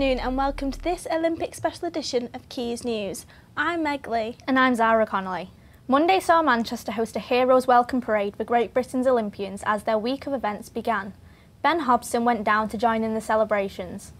Good afternoon and welcome to this Olympic special edition of Quays News. I'm Meg Lee. And I'm Zara Connolly. Monday saw Manchester host a Heroes Welcome Parade for Great Britain's Olympians as their week of events began. Ben Hobson went down to join in the celebrations.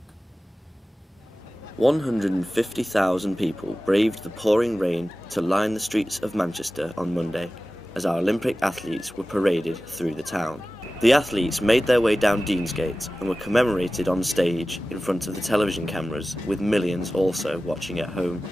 150,000 people braved the pouring rain to line the streets of Manchester on Monday as our Olympic athletes were paraded through the town. The athletes made their way down Deansgate and were commemorated on stage in front of the television cameras, with millions also watching at home.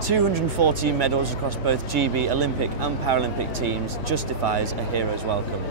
214 medals across both GB Olympic and Paralympic teams justifies a hero's welcome.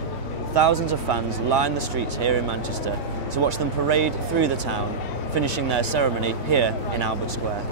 Thousands of fans line the streets here in Manchester to watch them parade through the town, finishing their ceremony here in Albert Square.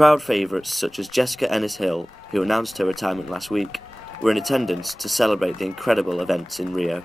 Crowd favourites such as Jessica Ennis Hill, who announced her retirement last week, were in attendance to celebrate the incredible events in Rio.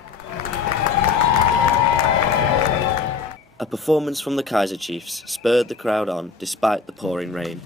A performance from the Kaiser Chiefs spurred the crowd on despite the pouring rain.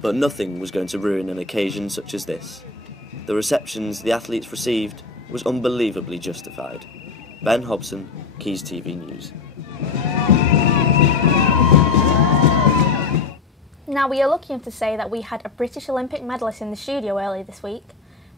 But nothing was going to ruin an occasion such as this. The receptions the athletes received was unbelievably justified. Ben Hobson, Quays TV News. Now, we are lucky enough to say that we had a British Olympic medalist in the studio earlier this week.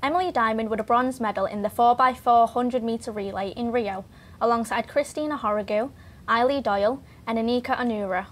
Emily Diamond won a bronze medal in the 4x4 100 metre relay in Rio, alongside Christina Ohuruogu, Eilidh Doyle, and Anyika Onuora.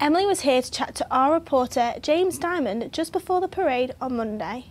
Emily was here to chat to our reporter James Diamond just before the parade on Monday.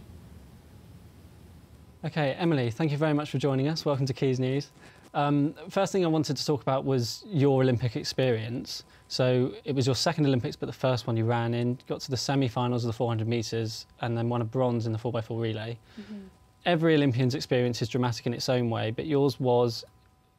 Okay, Emily, thank you very much for joining us. Welcome to Quays News. Um, first thing I wanted to talk about was your Olympic experience. So it was your second Olympics, but the first one you ran in, got to the semi-finals of the 400 metres, and then won a bronze in the 4x4 relay. Mm-hmm. Every Olympian's experience is dramatic in its own way, but yours was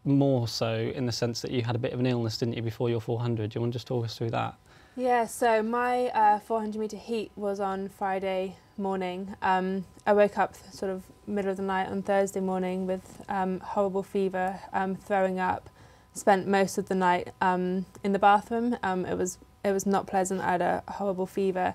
more so in the sense that you had a bit of an illness, didn't you, before your 400? Do you want to just talk us through that? Yeah, so my uh, 400 metre heat was on Friday morning. Um, I woke up sort of middle of the night on Thursday morning with um, horrible fever, um, throwing up spent most of the night um, in the bathroom. Um, it was it was not pleasant. I had a horrible fever.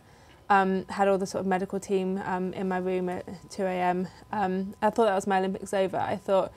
Um, had all the sort of medical team um, in my room at 2 a.m. Um, I thought that was my Olympics over. I thought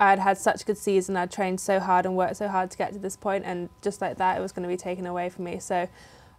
I had such a good season. I'd trained so hard and worked so hard to get to this point, and just like that, it was going to be taken away from me. So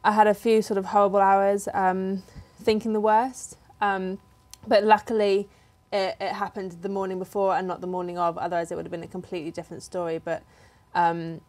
I had a few sort of horrible hours um, thinking the worst. but luckily, it, it happened the morning before and not the morning of. Otherwise, it would have been a completely different story. But um,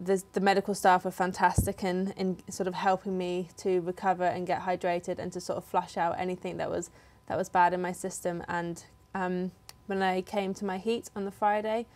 the, the medical staff were fantastic in, in sort of helping me to recover and get hydrated and to sort of flush out anything that was that was bad in my system. And um, when I came to my heat on the Friday,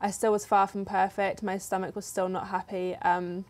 I still was far from perfect. My stomach was still not happy. Um,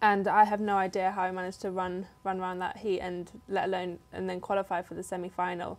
and I have no idea how I managed to run run around that heat and let alone and then qualify for the semi final.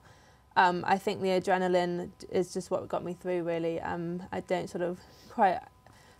Um, I think the adrenaline is just what got me through. Really, um, I don't sort of quite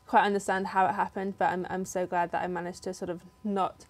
quite understand how it happened, but I'm, I'm so glad that I managed to sort of not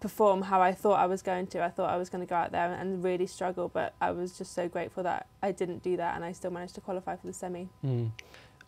perform how I thought I was going to. I thought I was going to go out there and really struggle, but I was just so grateful that I didn't do that and I still managed to qualify for the semi. Mm.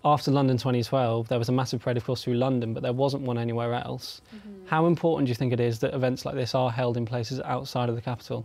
After London 2012, there was a massive parade, of course, through London, but there wasn't one anywhere else. Mm-hmm. How important do you think it is that events like this are held in places outside of the capital?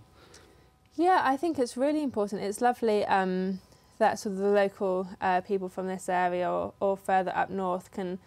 Yeah, I think it's really important. It's lovely. Um, that sort of the local uh, people from this area or, or further up north can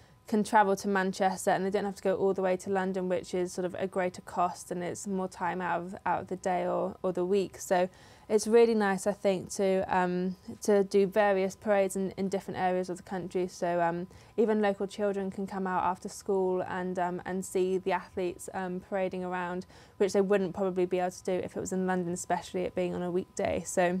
can travel to Manchester and they don't have to go all the way to London, which is sort of a greater cost and it's more time out of out of the day or, or the week. So it's really nice, I think, to um, to do various parades in, in different areas of the country. So um, even local children can come out after school and um, and see the athletes um, parading around, which they wouldn't probably be able to do if it was in London, especially it being on a weekday. So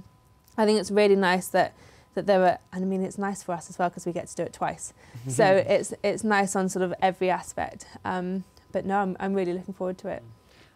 I think it's really nice that that there were, and I mean, it's nice for us as well because we get to do it twice. so it's it's nice on sort of every aspect. Um, but no, I'm, I'm really looking forward to it.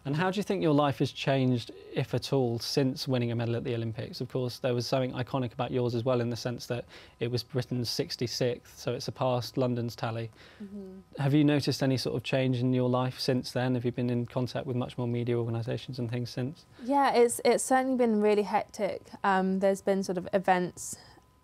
And how do you think your life has changed, if at all, since winning a medal at the Olympics? Of course, there was something iconic about yours as well in the sense that it was Britain's 66th, so it surpassed London's tally. Mm-hmm. Have you noticed any sort of change in your life since then? Have you been in contact with much more media organisations and things since? Yeah, it's it's certainly been really hectic. Um, there's been sort of events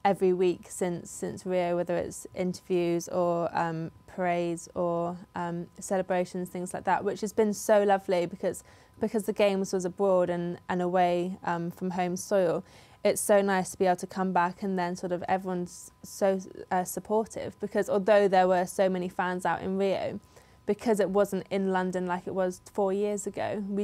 every week since since Rio, whether it's interviews or um, parades or um, celebrations, things like that, which has been so lovely because because the games was abroad and, and away um, from home soil. it's so nice to be able to come back and then sort of everyone's so uh, supportive because although there were so many fans out in Rio, because it wasn't in London like it was four years ago, we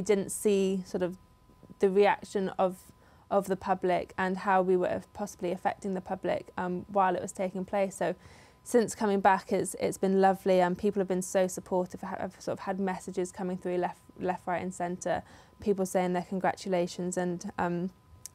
didn't see sort of the reaction of of the public and how we were possibly affecting the public um, while it was taking place. So since coming back, it's, it's been lovely and people have been so supportive. I've sort of had messages coming through left, left right and centre, people saying their congratulations and um,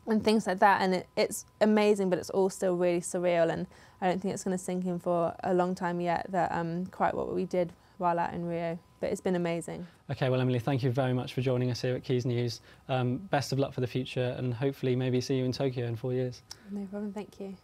and things like that. And it, it's amazing, but it's all still really surreal. And I don't think it's going to sink in for a long time yet that um, quite what we did while out in Rio. But it's been amazing. Okay, well, Emily, thank you very much for joining us here at Quays News. Um, best of luck for the future, and hopefully, maybe see you in Tokyo in four years. No problem, thank you.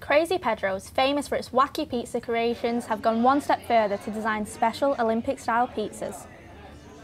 Crazy Pedro's, famous for its wacky pizza creations, have gone one step further to design special Olympic style pizzas.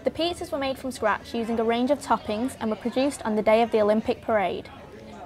The pizzas were made from scratch using a range of toppings and were produced on the day of the Olympic parade.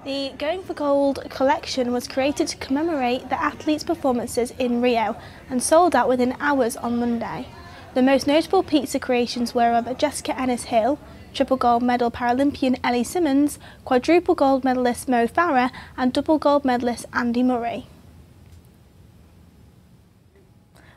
The Going for Gold collection was created to commemorate the athletes' performances in Rio and sold out within hours on Monday. The most notable pizza creations were of Jessica Ennis Hill, triple gold medal Paralympian Ellie Simmonds, quadruple gold medalist Mo Farah, and double gold medalist Andy Murray.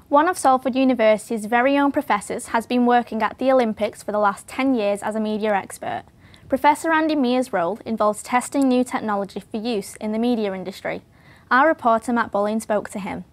One of Salford University's very own professors has been working at the Olympics for the last 10 years as a media expert. Professor Andy Miah's role involves testing new technology for use in the media industry. Our reporter Matt Bulling spoke to him.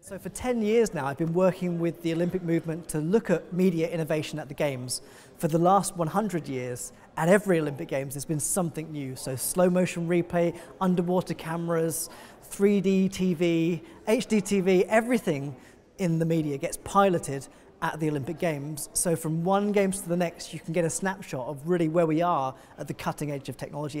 So for 10 years now, I've been working with the Olympic movement to look at media innovation at the Games. For the last 100 years, at every Olympic Games, there's been something new. So slow motion replay, underwater cameras, 3D TV, HD TV, everything in the media gets piloted at the Olympic Games. So from one Games to the next, you can get a snapshot of really where we are at the cutting edge of technology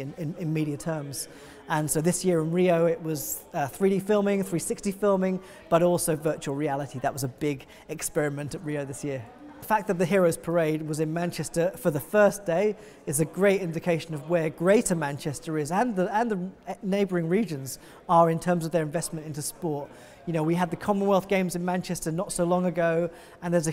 in, in, in media terms. And so this year in Rio, it was uh, 3D filming, 360 filming, but also virtual reality. That was a big experiment at Rio this year. The fact that the Heroes Parade was in Manchester for the first day is a great indication of where Greater Manchester is and the, and the neighbouring regions are in terms of their investment into sport. You know, we had the Commonwealth Games in Manchester not so long ago, and there's a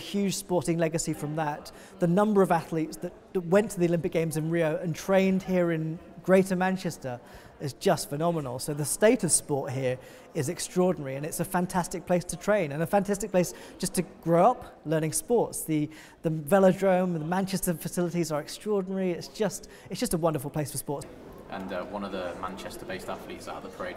huge sporting legacy from that. The number of athletes that, went to the Olympic Games in Rio and trained here in Greater Manchester is just phenomenal. So the state of sport here is extraordinary and it's a fantastic place to train and a fantastic place just to grow up learning sports. The, the velodrome the Manchester facilities are extraordinary. It's just, it's just a wonderful place for sports. And uh, one of the Manchester-based athletes at the parade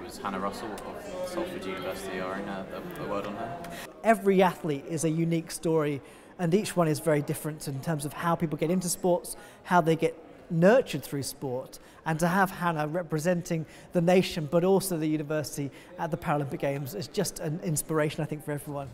was Hannah Russell of Salford University. Are in a, a word on her? Every athlete is a unique story, and each one is very different in terms of how people get into sports, how they get nurtured through sport, and to have Hannah representing the nation but also the university at the Paralympic Games is just an inspiration, I think, for everyone.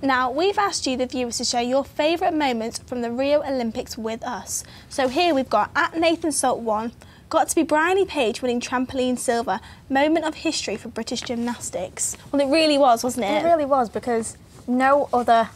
Now, we've asked you, the viewers, to share your favourite moments from the Rio Olympics with us. So here we've got at Nathan Salt 1, got to be Bryony Page winning trampoline silver, moment of history for British gymnastics. Well, it really was, wasn't it? It really was because no other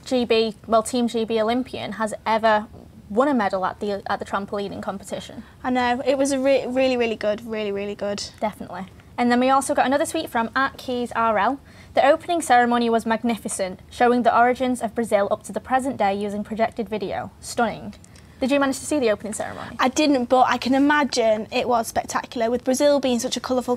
GB, well, Team GB Olympian has ever won a medal at the at the trampolining competition. I know it was a re really, really good, really, really good. Definitely. And then we also got another tweet from at Keys RL. The opening ceremony was magnificent, showing the origins of Brazil up to the present day using projected video. Stunning. Did you manage to see the opening ceremony? I didn't, but I can imagine it was spectacular. With Brazil being such a colourful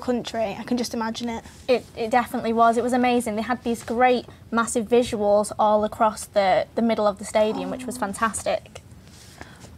country, I can just imagine it. It, it definitely was. It was amazing. They had these great, massive visuals all across the, the middle of the stadium, oh. which was fantastic.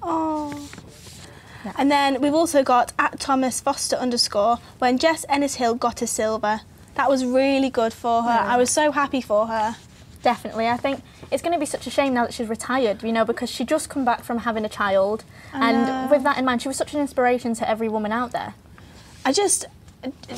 Oh. Yeah. And then we've also got at Thomas Foster underscore when Jess Ennis Hill got a silver. That was really good for her. Yeah. I was so happy for her. Definitely. I think it's going to be such a shame now that she's retired, you know, because she just come back from having a child. And with that in mind, she was such an inspiration to every woman out there. I just,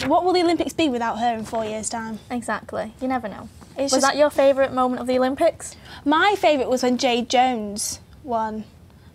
what will the Olympics be without her in four years' time? Exactly. You never know. It's was that your favourite moment of the Olympics? My favourite was when Jade Jones won.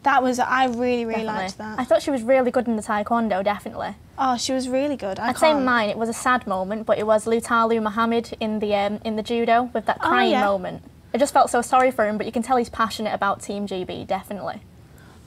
That was, I really, really definitely. liked that. I thought she was really good in the taekwondo, definitely. Oh, she was really good. I would say mine, it was a sad moment, but it was Lutalo Muhammad in the um, in the judo with that oh, crying oh, yeah. moment. I just felt so sorry for him, but you can tell he's passionate about Team GB, definitely.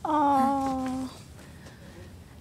Oh.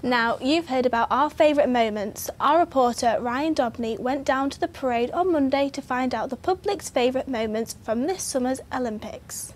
Now, you've heard about our favourite moments. Our reporter, Ryan Dobney, went down to the parade on Monday to find out the public's favourite moments from this summer's Olympics.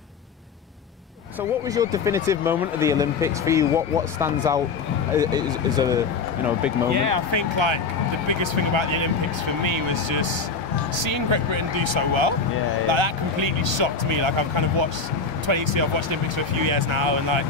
So, what was your definitive moment of the Olympics for you? What what stands out as, as a you know a big moment? Yeah, I think like the biggest thing about the Olympics for me was just seeing Great Britain do so well. Yeah, yeah. Like that completely shocked me. Like I've kind of watched 20 I've watched Olympics for a few years now, and like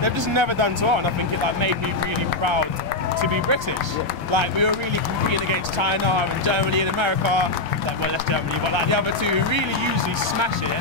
they've just never done so well. And I think it like made me really proud to be British. Like we were really competing against China and Germany and America. Like well, less Germany, but like the other two really usually smash it.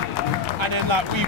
And then like we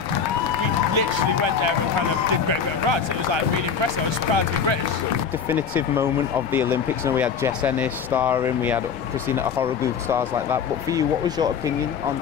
literally went there and kind of did great bit of runs. It was like really impressive. I was proud to be British. Definitive moment of the Olympics. You know, we had Jess Ennis starring, we had Christina Ohuruogu, stars like that. But for you, what was your opinion on?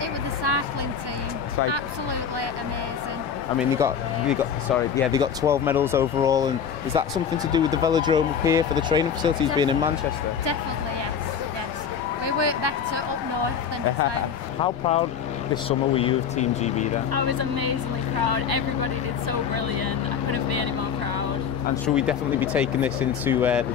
It was the cycling team. Like- Absolutely amazing. I mean, they got they got sorry, yeah, they got 12 medals overall. And is that something to do with the velodrome up here for the training facilities being in Manchester? Definitely, yes, yes. We work better up north than south. How proud this summer were you of Team GB then? I was amazingly proud. Everybody did so brilliant. I couldn't be any more proud. And should we definitely be taking this into uh, the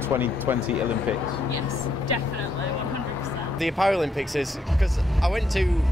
2020 Olympics? Yes, definitely, 100%. The Paralympics is because I went to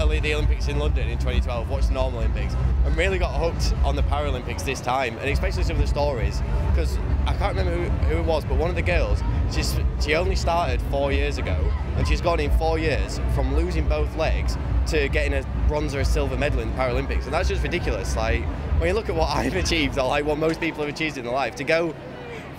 Oli- the Olympics in London in 2012, watched the normal Olympics, and really got hooked on the Paralympics this time, and especially some of the stories. Because I can't remember who, who it was, but one of the girls, she's, she only started four years ago, and she's gone in four years from losing both legs to getting a bronze or a silver medal in the Paralympics, and that's just ridiculous. Like when you look at what I've achieved, or like what most people have achieved in their life, to go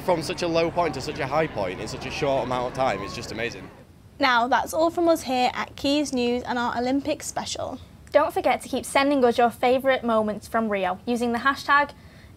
from such a low point to such a high point in such a short amount of time is just amazing. Now, that's all from us here at Quays News and our Olympics special. Don't forget to keep sending us your favourite moments from Rio using the hashtag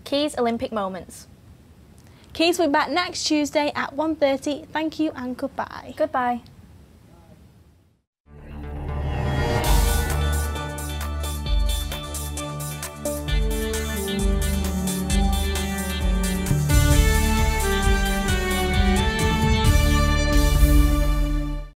Quays Olympic Moments. Quays will be back next Tuesday at 1.30. Thank you and goodbye. Goodbye.